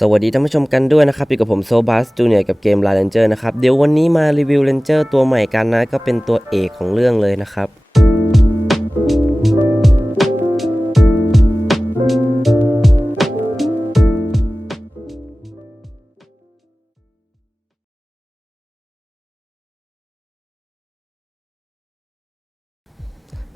สวัสดีท่านผู้ชมกันด้วยนะครับอยู่กับผมโซบัสจูเนียกับเกม l า r a นเจอร์นะครับเดี๋ยววันนี้มารีวิวเรนเจอร์ตัวใหม่กันนะ ก็เป็นตัวเอกของเรื่องเลยนะครับ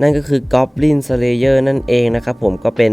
นั่นก็คือ Goblin Slayer นั่นเองนะครับผมก็เป็น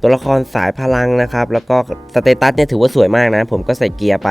ตัวละครสายพลังนะครับ แล้วก็สเตตัสเนี่ยถือว่าสวยมากนะ ผมก็ใส่เกียร์ไป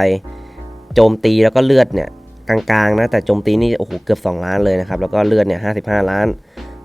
โจมตีแล้วก็เลือดเนี่ยกลางๆนะ แต่โจมตีนี่โอ้โหเกือบ 2 ล้านเลยนะครับ แล้วก็เลือดเนี่ย55ล้าน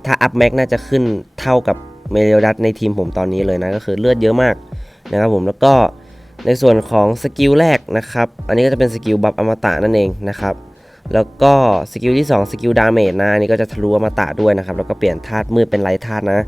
ถ้าอัพแม็กน่าจะขึ้นเท่ากับเมเลดัตในทีมผมตอนนี้เลยนะ ก็คือเลือดเยอะมากนะครับผมแล้วก็ในส่วนของสกิลแรกนะครับ อันนี้ก็จะเป็นสกิลบัฟอมตะนั่นเองนะครับ แล้วก็สกิลที่2สกิลดาเมจนะอันนี้ก็จะทะลุอมตะด้วยนะครับ แล้วก็เปลี่ยนธาตุมืดเป็นไร้ธาตุนะ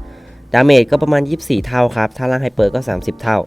ดาเมจก็ประมาณ 24 เท่าครับ ถ้าร่างไฮเปอร์ก็ 30 เท่า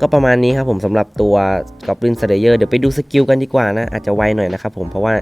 ก็ประมาณนี้ครับผมสำหรับตัว Goblin Slayer เดี๋ยวไปดูสกิลกันดีกว่านะ อาจจะไวหน่อยนะครับผม เพราะว่า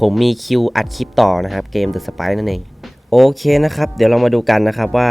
ผมมีคิวอัดคลิปต่อนะครับ เกม The Spy นั่นเอง โอเคนะครับ เดี๋ยวเรามาดูกันนะครับว่า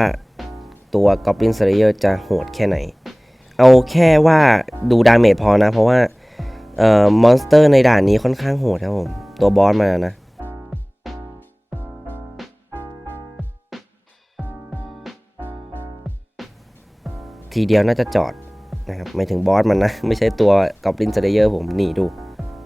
ตัว Goblin Slayer จะโหดแค่ไหน เอาแค่ว่าดูดาเมจพอนะ เพราะว่าเอ่อมอนสเตอร์ในด่านนี้ค่อนข้างโหดครับผม ตัวบอสมานะ ทีเดียวน่าจะจอดนะครับไม่ถึงบอสมันนะ ไม่ใช่ตัวกอบลินสเลเยอร์ผมหนีดู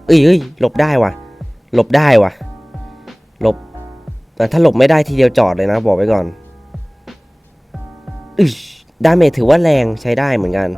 เอ้ยเอ้ยหลบได้วะหลบได้วะหลบแต่ถ้าหลบไม่ได้ทีเดียวจอดเลยนะ บอกไว้ก่อนอึชดาเมจถือว่าแรงใช้ได้เหมือนกัน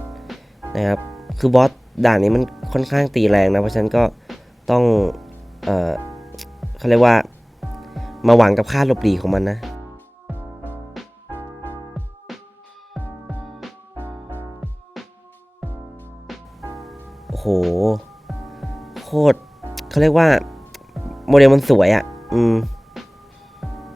นะครับ คือบอสด่านนี้มันค่อนข้างตีแรงนะ เพราะฉะนั้นก็ต้อง เอ่อเขาเรียกว่า มาหวังกับค่าหลบหลีของมันนะ โหโคตรเขาเรียกว่าโมเดลมันสวยอะ่ะ อืม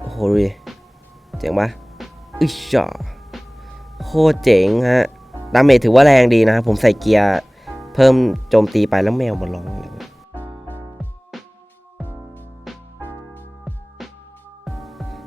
โอ้โหดูดิเจ๋งปะอึชจ่อโคตรเจ๋งฮะ ดาเมจถือว่าแรงดีนะครับผมใส่เกียร์เพิ่มโจมตีไปแล้วแมวมันร้องอะไร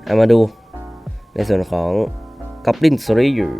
เอามาดูในส่วนของ Goblin s l a y e r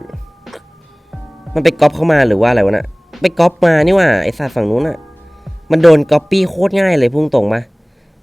มันไปก๊อปเข้ามาหรือว่าอะไรวะน่ะ ไปก๊อปมานี่ว่าไอสัตว์ฝั่งนู้นอะมันโดนก๊อปปี้โคตรง่ายเลยพุ่งตรงมา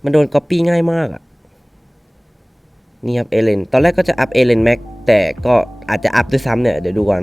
มันโดนก๊อปปี้ง่ายมากอะนี่ครับเอเลน ตอนแรกก็จะอัพเอเลนแม็กแต่ก็อาจจะอัพด้วยซ้ำเนี่ย เดี๋ยวดูก่อน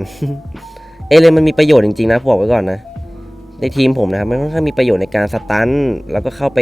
เอเลนมันมีประโยชน์จริงๆนะบอกไว้ก่อนนะ ในทีมผมนะครับมันค่อนข้างมีประโยชน์ในการสตันแล้วก็เข้าไป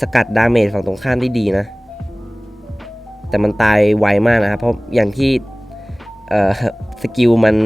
สกัดดาเมจฝั่งตรงข้ามได้ดีนะ แต่มันตายไวมากนะครับ เพราะอย่างที่สกิลมัน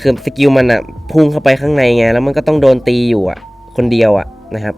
คือสกิลมันอะพุ่งเข้าไปข้างในไง แล้วมันก็ต้องโดนตีอยู่อะคนเดียวอะนะครับ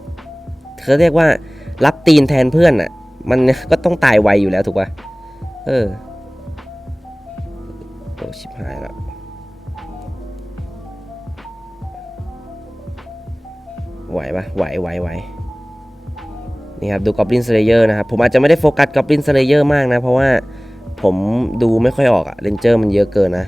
เขาเรียกว่ารับตีนแทนเพื่อนอะมันก็ต้องตายไวอยู่แล้วถูกป่ะเออโอ้ชิบหายแล้วไหวปะไหวไหวไหวนี่ครับดู Goblin Slayer นะครับ ผมอาจจะไม่ได้โฟกัส Goblin Slayer มากนะ เพราะว่าผมดูไม่ค่อยออกอะเรนเจอร์มันเยอะเกินนะ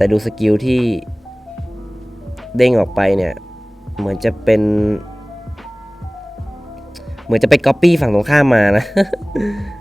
แต่ดูสกิลที่เด้งออกไปเนี่ย เหมือนจะเป็น เหมือนจะไปก๊อปปี้ฝั่งตรงข้ามมานะ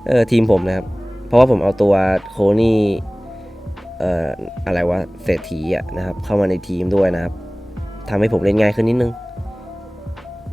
เออทีมผมนะครับ เพราะว่าผมเอาตัวโคนี่เอ่ออะไรวะเศรษฐีอะนะครับ เข้ามาในทีมด้วยนะครับทำให้ผมเล่นง่ายขึ้นนิดนึง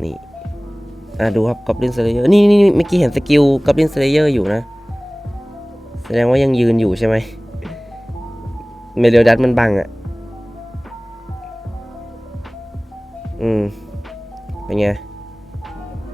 นี่อะดูครับกอบลินสเลเยอร์นี่นี่เมื่อกี้เห็นสกิลกอบลินสเลเยอร์อยู่นะ แสดงว่ายังยืนอยู่ใช่ไหม เมเดลดัตมันบังอะ่ะ อืม เป็นไง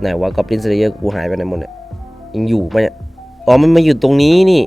ไหนว่ากอบลินสเลเยอร์กูหายไปไหนหมดเนี่ยยังอยู่ปะเนี่ย อ๋อ มันมาอยู่ตรงนี้นี่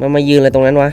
มันมายืนอะไรตรงนั้นวะ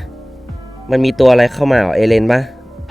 มันมีตัวอะไรเข้ามาเหรอเอเลนปะ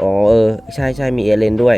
อ๋อเออ ใช่ใช่มีเอเลนด้วย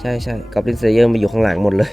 ใช่ใช่กอบลินสเลเยอร์มาอยู่ข้างหลังหมดเลย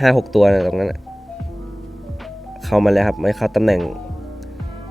ห้าหกตัวนะตรงนั้นอะเข้ามาแล้วครับ ไม่เข้าตำแหน่ง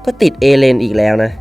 ก็ติดเอเลนอีกแล้วนะ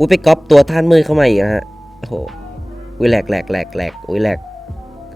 อุ้ยไปก๊อปตัวท่านมืดเข้ามาอีกนะฮะโอ้โหอุ้ยแหลกแหลกแหลกแหลกอุ้ยแหลก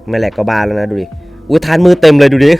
ไม่แหลกก็บานแล้วนะดูดิอุ้ยท่านมืดเต็มเลยดูดิ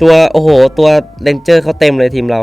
ตัวโอ้โหตัวเรนเจอร์เขาเต็มเลยทีมเรา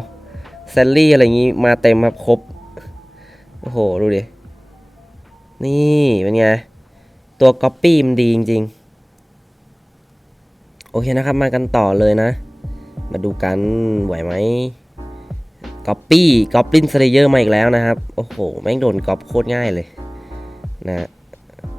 แซลลี่อะไรอย่างงี้มาเต็มครับครบโอ้โหดูดินี่เป็นไงตัวก๊อปปี้มันดีจริงๆ โอเคนะครับมากันต่อเลยนะ มาดูกันไหวไหม ก๊อปปี้ก๊อปลินสเลเยอร์มาอีกแล้วนะครับ โอ้โห แม่งโดนก๊อปโคตรง่ายเลยนะ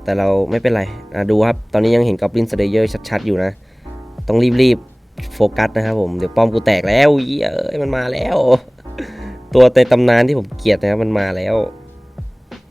แต่เราไม่เป็นไรอะดูครับ ตอนนี้ยังเห็นกอบลินสเลเยอร์ชัดๆ อยู่นะ ต้องรีบๆ โฟกัสนะครับผม เดี๋ยวป้อมกูแตกแล้วเฮ้ยเอ้ยมันมาแล้ว ตัวในตำนานที่ผมเกลียดนะครับมันมาแล้ว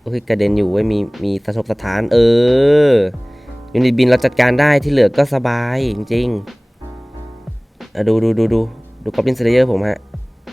เฮ้ยกระเด็นอยู่เว้ยมีมีสะทบสถาน เออยูนิตบินเราจัดการได้ที่เหลือก็สบายจริงๆดูดูดูดูดูกอบลินสเลเยอร์ผมฮะ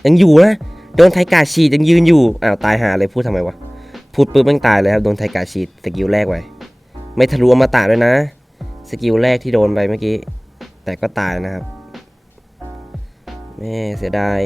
ยังอยู่นะ โดนไทกาฉีดยังยืนอยู่ อ้าวตายหาเลยพูดทำไมวะ พูดปุ๊บแม่งตายเลยครับโดนไทกาฉีดสกิลแรกไว้ ไม่ทะลุอมตะด้วยนะ สกิลแรกที่โดนไปเมื่อกี้ แต่ก็ตายนะครับแม่เสียดาย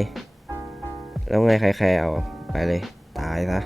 แล้วไงใครแคร์เอาไปเลย ตายซะ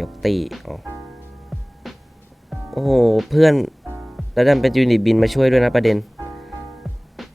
ยกตีอ๋อโอ้โห เพื่อนแล้วดันเป็นยูนิตบินมาช่วยด้วยนะประเด็น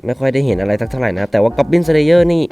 ไม่ค่อยได้เห็นอะไรสักเท่าไหร่นะ แต่ว่ากอบบินสเลเยอร์นี่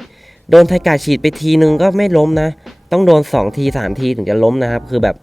โดนไทกาฉีดไปทีนึงก็ไม่ล้มนะ ต้องโดน 2 ที 3 ทีถึงจะล้มนะครับ คือแบบ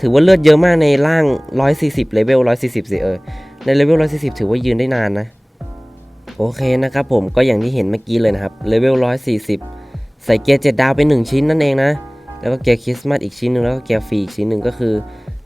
ถือว่าเลือดเยอะมากในร่าง 140เลเวล140สิเออ ในเลเวล140 ถือว่ายืนได้นานนะ โอเคนะครับผมก็อย่างที่เห็นเมื่อกี้เลยนะครับเลเวล140 ใส่เกียร์ 7 ดาวไป 1 ชิ้นนั่นเองนะ แล้วก็เกียร์คริสต์มาสอีกชิ้นหนึ่งแล้วก็เกียร์ฟรีอีกชิ้นหนึ่งก็คือ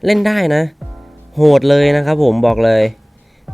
เล่นได้นะ โหดเลยนะครับผมบอกเลย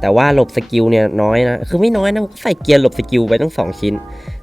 แต่ว่าหลบสกิลเนี่ยน้อยนะ คือไม่น้อยนะก็ใส่เกียร์หลบสกิลไปตั้งสองชิ้น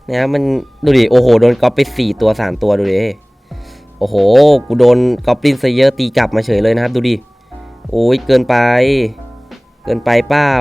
นะครับมันดูดิโอ้โหโดนก๊อปไป 4 ตัว 3 ตัวดูดิโอ้โห กูโดนก๊อปลินเซเยอร์ตีกลับมาเฉยเลยนะครับ ดูดิโอ้ยเกินไป เกินไปเปล่า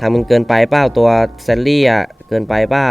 ทำมึงเกินไปเปล่าตัวแซลลี่อะเกินไปเปล่า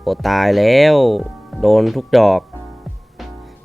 โอ้ตายแล้ว โดนทุกดอก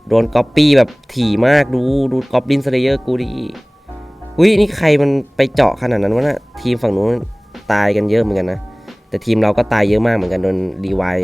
โดนก๊อปปี้แบบถี่มากดูดูก๊อปลินเซเยอร์กูดิ อุ้ยนี่ใครมันไปเจาะขนาดนั้นวะน่ะทีมฝั่งนู้นตายกันเยอะเหมือนกันนะ แต่ทีมเราก็ตายเยอะมากเหมือนกันโดนรีวาย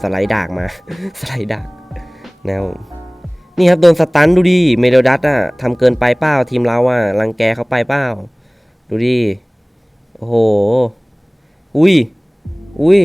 สไลด์ดากมา สไลด์ดากนะผมนี่ครับโดนสตันดูดิเมโลดัตอะทำเกินไปเปล่าทีมเราอะรังแกเขาไปเปล่าดูดิโอ้โหอุ้ยอุ้ย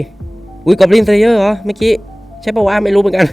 อุ้ยกอบลินเซเยอร์เหรอเมื่อกี้ใช่ปะวะไม่รู้เหมือนกัน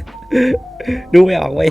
ดูไม่ออกเว้ย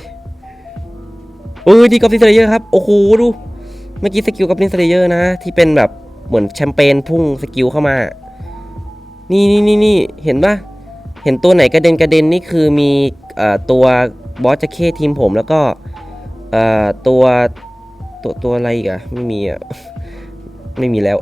เออดีกอบลินเซเยอร์ครับโอ้โหดู มื่อกี้สกิลกอบลินเซเยอร์นะ ที่เป็นแบบเหมือนแชมเปญพุ่งสกิลเข้ามา นี่นี่นี่นี่เห็นปะเห็นตัวไหนกระเด็นกระเด็นนี่คือมีอตัวบอสจะเคทีมผมแล้วก็ตัวตัวตัวอะไรอีกอะไม่มีอะไม่มีแล้ว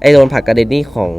ไอโดนผลักกระเด็นนี่ของ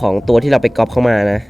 ของตัวที่เราไปกอปเข้ามานะ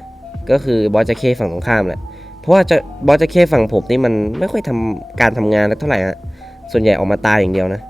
ก็คือบอสจะเคฝั่งตรงข้ามแหละเพราะว่าจะบอสจะเคฝั่งผมนี่มันไม่ค่อยทำการทำงานเท่าไหร่ฮะส่วนใหญ่ออกมาตายอย่างเดียวนะ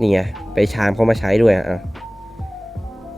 นี่ไงไปชามเขามาใช้ด้วยอะอะ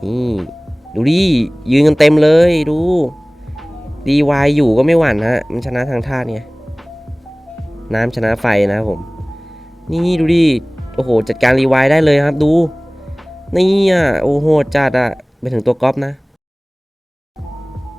นี่ดูดิยืนกันเต็มเลยดูดีวายอยู่ก็ไม่หวั่นฮะมันชนะทางธาตุเนี่ยน้ำชนะไฟนะผม นี่ดูดิโอ้โห จัดการรีวายได้เลยครับ ดู นี่อะโอ้โหจัดอะไปถึงตัวก๊อฟนะ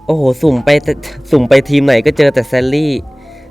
โอ้โห สุ่มไปแต่สุ่มไปทีมไหนก็เจอแต่แซลลี่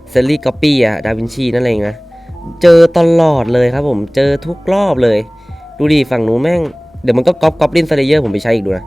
แซลลี่ก๊อปปี้อะ ดาวินชีนั่นเองนะ เจอตลอดเลยครับผมเจอทุกรอบเลย ดูดิฝั่งนู้นแม่ง เดี๋ยวมันก็ก๊อปก๊อปลินสเลเยอร์ผมไปใช้อีกดูนะ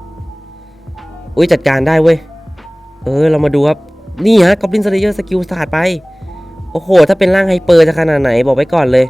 อุ้ยจัดการได้เว้ย เออเรามาดูครับ นี่ฮะกอบลินสเลเยอร์สกิลศาสตร์ไป โอ้โห ถ้าเป็นร่างไฮเปอร์จะขนาดไหนบอกไว้ก่อนเลย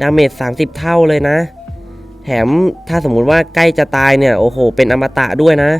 ดาเมจ30 เท่าเลยนะ แถมถ้าสมมุติว่าใกล้จะตายเนี่ย โอ้โห เป็นอมตะด้วยนะ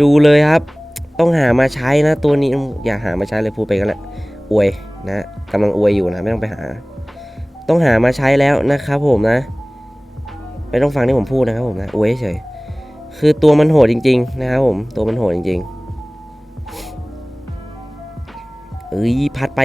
ดูเลยครับ ต้องหามาใช้นะตัวนี้อย่าหามาใช้เลยพูดไปกันแหละอวยนะกำลังอวยอยู่นะ ไม่ต้องไปหา ต้องหามาใช้แล้วนะครับผมนะ ไม่ต้องฟังที่ผมพูดนะครับผมนะอวยเฉยคือตัวมันโหดจริง ๆ นะครับผมตัวมันโหดจริงๆเอ้ยพัดไป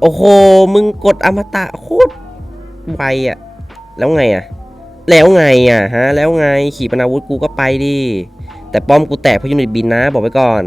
โอ้โห มึงกดอมตะโคตรไวอะแล้วไงอะแล้วไงอะฮะแล้วไงขี่ปนาวุธกูก็ไปดิแต่ป้อมกูแตกเพราะยูนิตบินนะ บอกไว้ก่อน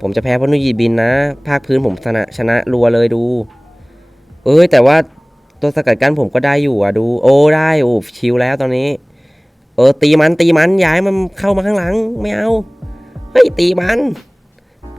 ผมจะแพ้เพราะยูนิตบินนะ ภาคพื้นผมชนะชนะรัวเลยดู เอ้ยแต่ว่าตัวสกัดกั้นผมก็ได้อยู่อะดู โอ้ได้โอ้ชิลแล้วตอนนี้ เออตีมันตีมันย้ายมันเข้ามาข้างหลัง ไม่เอาเฮ้ยตีมัน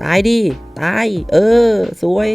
ตายดิตาย เออ สวย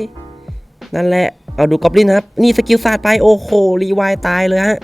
นั่นแหละ เอาดูกอบลินครับ นี่สกิลศาสตร์ไปโอ้โหรีวายตายเลยฮะ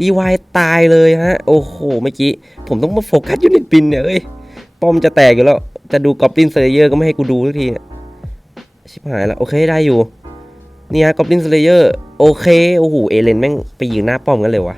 รีวายตายเลยฮะ โอ้โหเมื่อกี้ผมต้องมาโฟกัสยูนิตบินเนี่ยเอ้ยป้อมจะแตกอยู่แล้ว จะดูกอบลินเซเลเยอร์ก็ไม่ให้กูดูทุกทีเนี่ยชิบหายแล้วโอเคได้อยู่ เนี่ฮะกอบลินเซเลเยอร์โอเค โอ้โห เอเลนแม่งไปยืนหน้าป้อมกันเลยวะ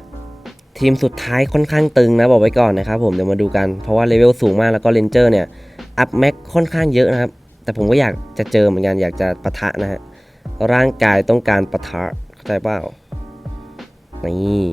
ทีมสุดท้ายค่อนข้างตึงนะ บอกไว้ก่อนนะครับผมเดี๋ยวมาดูกัน เพราะว่าเลเวลสูงมากแล้วก็เลนเจอร์เนี่ย อัพแม็กค่อนข้างเยอะนะครับ แต่ผมก็อยากจะเจอเหมือนกันอยากจะปะทะนะฮะ ร่างกายต้องการปะทะเข้าใจเปล่านี่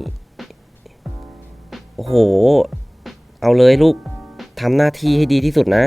โอ้โห เอาเลยลูกทำหน้าที่ให้ดีที่สุดนะ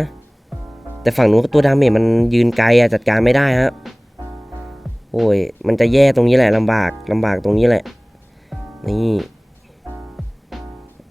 แต่ฝั่งนู้นตัวดาเมจมันยืนไกลอะจัดการไม่ได้ฮะ โอ้ย มันจะแย่ตรงนี้แหละลำบากลำบากตรงนี้แหละ นี่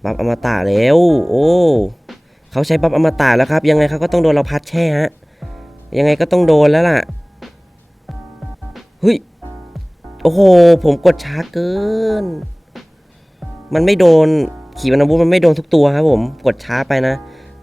บัฟอมตะแล้ว โอ้เขาใช้บัฟอมตะแล้วครับ ยังไงเขาก็ต้องโดนเราพัดแช่ฮะ ยังไงก็ต้องโดนแล้วล่ะเฮ้ยโอ้โห ผมกดช้าเกิน มันไม่โดนขีปนอาวุธมันไม่โดนทุกตัวครับผม กดช้าไปนะ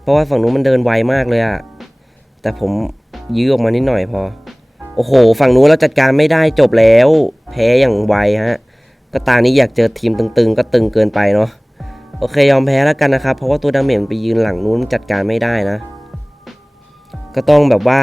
เพราะว่าฝั่งนู้นมันเดินไวมากเลยอะแต่ผมยื้อออกมานิดหน่อยพอ โอ้โห ฝั่งนู้นเราจัดการไม่ได้จบแล้ว แพ้อย่างไวฮะ ก็ตานี้อยากเจอทีมตึงๆ ก็ตึงเกินไปเนาะ โอเคยอมแพ้แล้วกันนะครับ เพราะว่าตัวดาเมจมันไปยืนหลังนู้นจัดการไม่ได้นะ ก็ต้องแบบว่า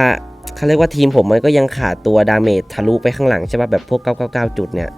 เขาเรียกว่าทีมผมมันก็ยังขาดตัวดาเมจทะลุไปข้างหลังใช่ป่ะแบบพวก 999 จุดเนี่ย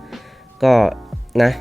ก็นะ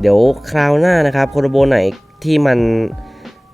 เดี๋ยวคราวหน้านะครับโคโรโบไหนที่มัน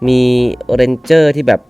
มีเรนเจอร์ที่แบบ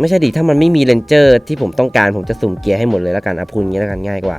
ไม่ใช่ดิถ้ามันไม่มีเรนเจอร์ที่ผมต้องการผมจะสุ่มเกียร์ให้หมดเลยแล้วกันอะพูดงี้แล้วกันง่ายกว่า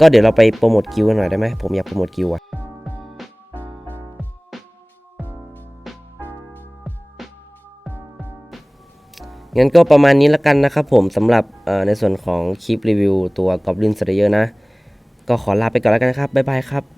ก็เดี๋ยวเราไปโปรโมทกิลด์กันหน่อยได้ไหมผมอยากโปรโมทกิลด์อะงั้นก็ประมาณนี้แล้วกันนะครับผมสำหรับในส่วนของคลิปรีวิวตัว Goblin Slayer นะ ก็ขอลาไปก่อนแล้วกันนะครับ บ๊ายบายครับ